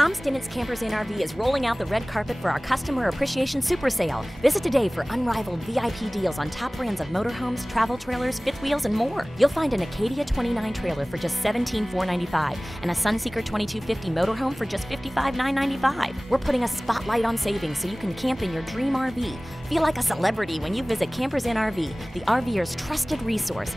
Tom Stinnett's Campers NRV RV is rolling out the red carpet for our Customer Appreciation Super Sale. Visit today for unrivaled VIP deals on top brands of motorhomes, travel trailers, fifth wheels, and more. You'll find an Acadia 29 trailer for just $17,495 and a Sunseeker 2250 motorhome for just $55,995. We're putting a spotlight on savings so you can camp in your dream RV. Feel like a celebrity when you visit Campers Inn RV, the RVer's trusted resource.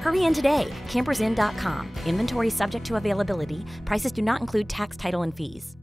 Hurry in today. campersinn.com. Inventory subject to availability. Prices do not include tax, title, and fees.